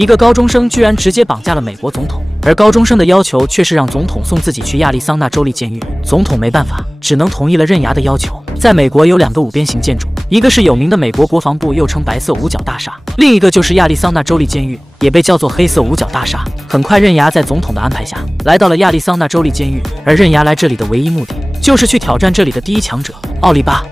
一个高中生居然直接绑架了美国总统，而高中生的要求却是让总统送自己去亚利桑那州立监狱。总统没办法，只能同意了刃牙的要求。在美国有两个五边形建筑，一个是有名的美国国防部，又称白色五角大厦；另一个就是亚利桑那州立监狱，也被叫做黑色五角大厦。很快，刃牙在总统的安排下来到了亚利桑那州立监狱，而刃牙来这里的唯一目的就是去挑战这里的第一强者奥利巴，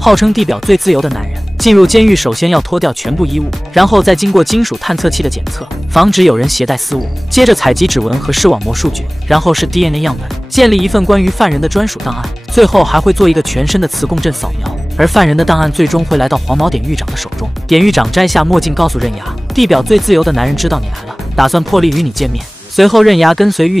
号称地表最自由的男人。进入监狱，首先要脱掉全部衣物，然后再经过金属探测器的检测，防止有人携带私物。接着采集指纹和视网膜数据，然后是 DNA 样本，建立一份关于犯人的专属档案。最后还会做一个全身的磁共振扫描，而犯人的档案最终会来到黄毛典狱长的手中。典狱长摘下墨镜，告诉刃牙：“地表最自由的男人知道你来了，打算破例与你见面。”随后，刃牙跟随狱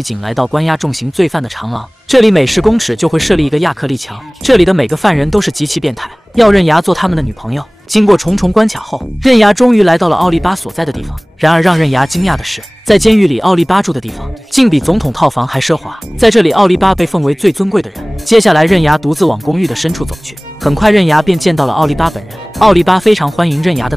警来到关押重刑罪犯的长廊，这里每十公尺就会设立一个亚克力墙。这里的每个犯人都是极其变态，要刃牙做他们的女朋友。经过重重关卡后，刃牙终于来到了奥利巴所在的地方。然而，让刃牙惊讶的是，在监狱里，奥利巴住的地方竟比总统套房还奢华。在这里，奥利巴被奉为最尊贵的人。接下来，刃牙独自往公寓的深处走去。很快，刃牙便见到了奥利巴本人。奥利巴非常欢迎刃牙的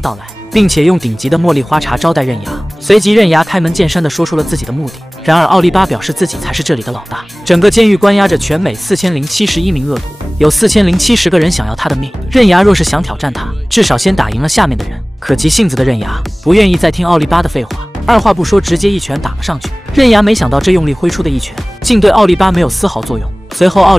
到来。并且用顶级的茉莉花茶招待刃牙，随即刃牙开门见山地说出了自己的目的。然而奥利巴表示自己才是这里的老大。整个监狱关押着全美四千零七十一名恶徒，有四千零七十个人想要他的命。刃牙若是想挑战他，至少先打赢了下面的人。可急性子的刃牙不愿意再听奥利巴的废话，二话不说直接一拳打了上去。刃牙没想到这用力挥出的一拳竟对奥利巴没有丝毫作用。随后奥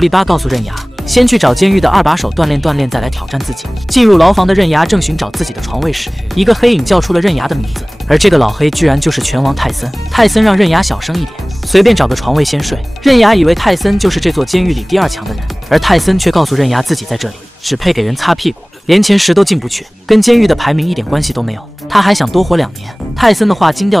利巴告诉刃牙。先去找监狱的二把手锻炼锻炼，再来挑战自己。进入牢房的刃牙正寻找自己的床位时，一个黑影叫出了刃牙的名字，而这个老黑居然就是拳王泰森。泰森让刃牙小声一点，随便找个床位先睡。刃牙以为泰森就是这座监狱里第二强的人，而泰森却告诉刃牙自己在这里只配给人擦屁股，连前十都进不去，跟监狱的排名一点关系都没有。他还想多活两年。泰森的话惊掉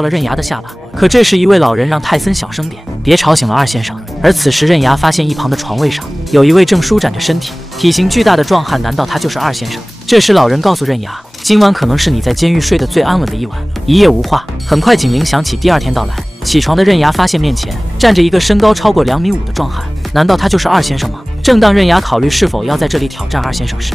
了刃牙的下巴，可这时一位老人让泰森小声点，别吵醒了二先生。而此时刃牙发现一旁的床位上有一位正舒展着身体、体型巨大的壮汉，难道他就是二先生？这时老人告诉刃牙，今晚可能是你在监狱睡得最安稳的一晚。一夜无话，很快警铃响起，第二天到来。起床的刃牙发现面前站着一个身高超过两米五的壮汉，难道他就是二先生吗？正当刃牙考虑是否要在这里挑战二先生时，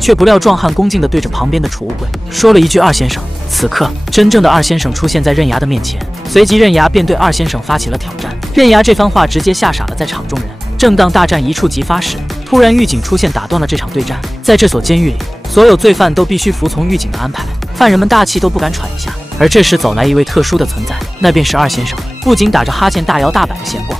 却不料壮汉恭敬地对着旁边的储物柜说了一句：“二先生。”此刻，真正的二先生出现在刃牙的面前，随即刃牙便对二先生发起了挑战。刃牙这番话直接吓傻了在场众人。正当大战一触即发时，突然狱警出现，打断了这场对战。在这所监狱里，所有罪犯都必须服从狱警的安排，犯人们大气都不敢喘一下。而这时走来一位特殊的存在，那便是二先生，不仅打着哈欠大摇大摆的闲逛。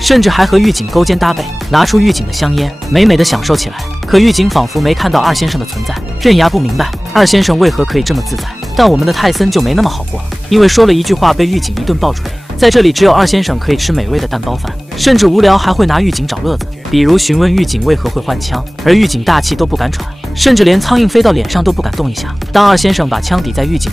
甚至还和狱警勾肩搭背，拿出狱警的香烟，美美的享受起来。可狱警仿佛没看到二先生的存在。刃牙不明白二先生为何可以这么自在，但我们的泰森就没那么好过了，因为说了一句话被狱警一顿暴锤。在这里，只有二先生可以吃美味的蛋包饭，甚至无聊还会拿狱警找乐子，比如询问狱警为何会换枪，而狱警大气都不敢喘，甚至连苍蝇飞到脸上都不敢动一下。当二先生把枪抵在狱警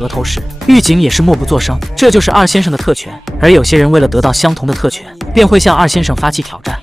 额头时，狱警也是默不作声。这就是二先生的特权。而有些人为了得到相同的特权。便会向二先生发起挑战。